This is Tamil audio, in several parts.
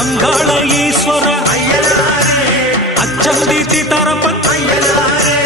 அங்காள ஈஸ்வர. அச்சம் தீர்த்தி தரப்பன்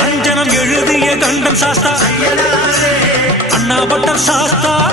அஞ்சனம் எழுதிய கண்டன் சாஸ்தா. அண்ணாபட்டர் சாஸ்தா.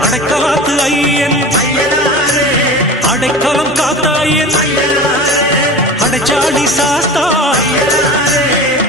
அடைக்கலாத்து ஐயன். அடைக்கலம் காத்தாயன். அடைச்சாடி சாஸ்தா.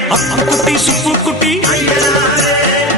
அப்பு குட்டி சுப்பு குட்டி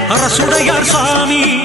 அரசுடையார் சாமி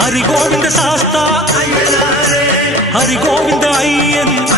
ஹரி கோவிந்த சாஸ்தா. ஹரி கோவிந்த ஐயன்.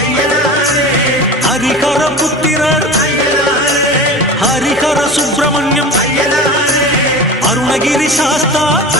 ஹரிஹர புத்திரர். ஹரிஹர சுப்பிரமணியம். அருணகிரி சாஸ்தா.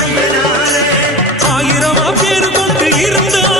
ஆயிரம் பேர் கொண்டு இருந்தார்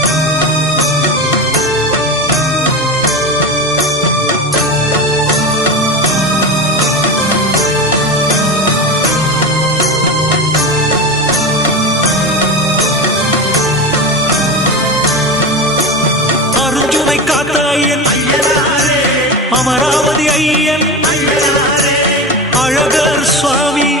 அழகர் சுவாமி.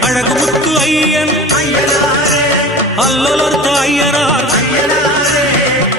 அழகுமுத்து ஐயன். அல்லலர்த்த ஐயனார்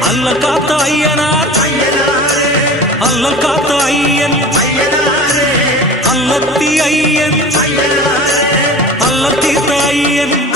அல்ல காத்த ஐயனார். அல்லல் காத்த ஐயன். அல்லத்தி ஐயன். அல்ல தீர்த்த ஐயன்.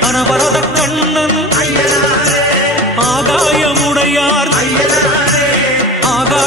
அனவரத கண்ணன். ஆகாயமுடையார்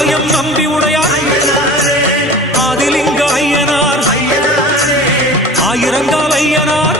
ஆலயம் நம்பி உடையார். ஆதிலிங்க ஐயனார். ஆயிரங்கால் ஐயனார்.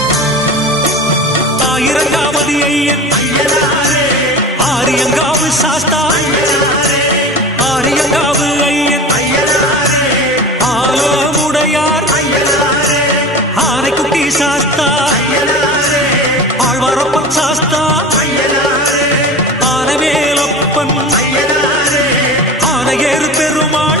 ஆனையேறு பெருமாள்.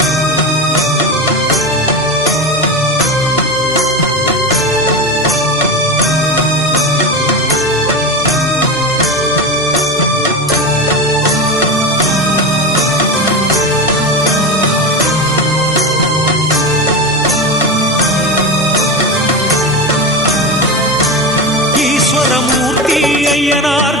மூர்த்தி ஐயனார்.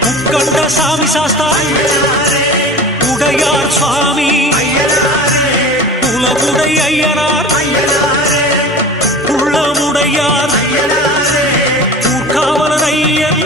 உட்கண்ட சாமி சாஸ்தா. உடையார் சுவாமி. குலமுடை ஐயனார். உள்ளமுடையார். ஊர்காவலர் ஐயன்.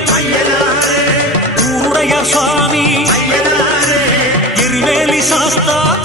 ஊருடையார் சுவாமி. எரிவேலி சாஸ்தா.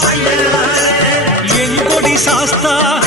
எங்கொடி சாஸ்தா.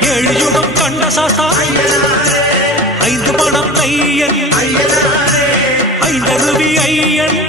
எழுயுகம் கண்ட சாஸ்தா. அருவி ஐயன்.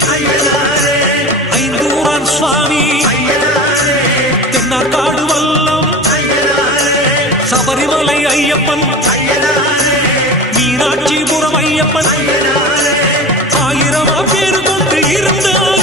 ஐந்தூரான் சுவாமி. தென்னாக்காடு வல்லம். சபரிமலை ஐயப்பன். மீனாட்சிபுரம் ஐயப்பன். ஆயிரமா பேர் கொண்டு இருந்தார்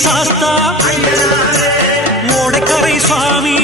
சாஸ்தா. ஓடக்கரை சுவாமி.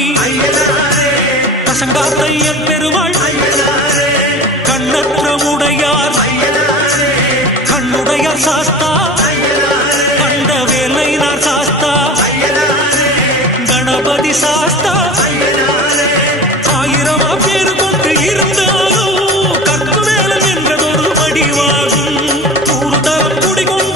பசங்காத்தை பெருமா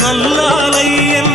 கல்லாலையன்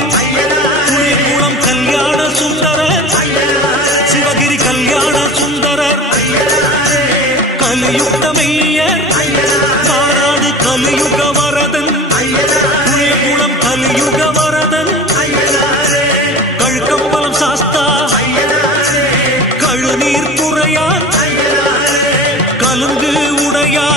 குளம் கல்யாண சுந்தரர் சிவகிரி கல்யாண சுந்தரர் கலியுத்தமை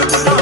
Thank.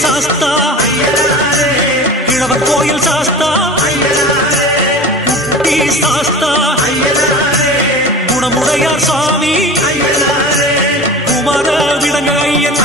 கோயில் சாஸ்தா. கிழவர் கோயில் சாஸ்தா. குட்டி சாஸ்தா. குணமுடையார் சாமி குமார விடங்க ஐயன்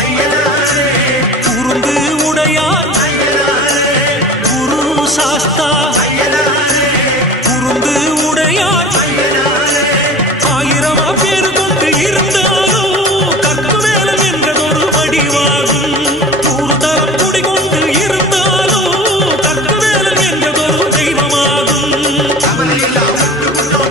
குருந்து உடையார். குரு சாஸ்தா.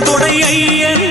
குறுந்தொடை ஐயன்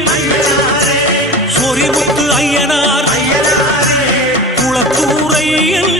சொரிமுத்து ஐயனார் குளத்தூர் ஐயன்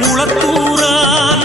குளத்தூரான்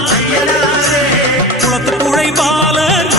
குளத்து புழைபாலர்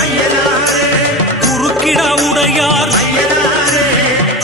குறுக்கிட உடையார்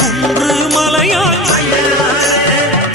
குன்று மலையார்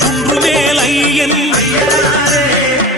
குன்று மேல் ஐயன்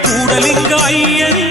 கூடலிங்க ஐயன்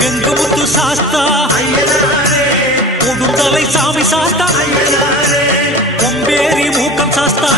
கெங்குமுத்து சாஸ்தா தலை சாமி சாஸ்தா கொம்பேரி மூக்கம் சாஸ்தா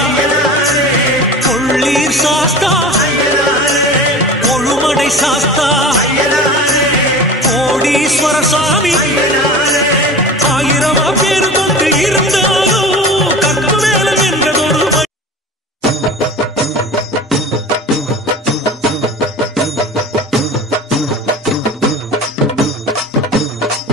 கொள்ளீர் சாஸ்தா கொழுமடை சாஸ்தா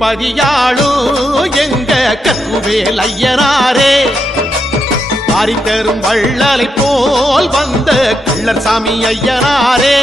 பதியாளும் எங்க கக்குவேல் ஐயனாரே. பாரி தரும் வள்ளலை போல் வந்த கள்ளர் சாமி ஐயனாரே.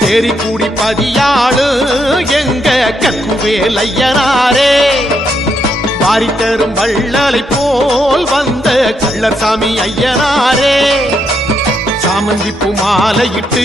தேரி கூடி பதியாளும் எங்க கக்குவேல் ஐயனாரே. பாரி தரும் வள்ளலை போல் வந்த கள்ளர் சாமி ஐயனாரே. சாமந்தி பூ மாலையிட்டு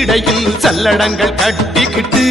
இடையில் சல்லடங்கள் கட்டிக்கிட்டு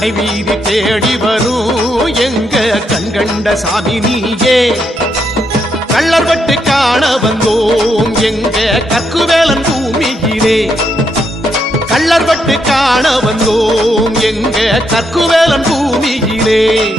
கடைவீதி தேடி வரும் எங்க கண்கண்ட சாமி நீயே? கள்ளர்பட்டு காண வந்தோம். எங்க கற்குவேலன் பூமியிலே? கள்ளர்பட்டு காண வந்தோம். எங்க கற்குவேலன் பூமியிலே?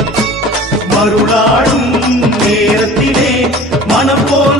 மருளாடும் நேரத்திலே மனம் போல்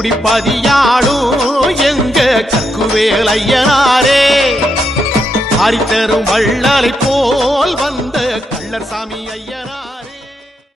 கூடி பதியாடும் எங்க கற்குவேல் அரித்தரும் வள்ளலை போல் வந்த கள்ளர் சாமி ஐயனார்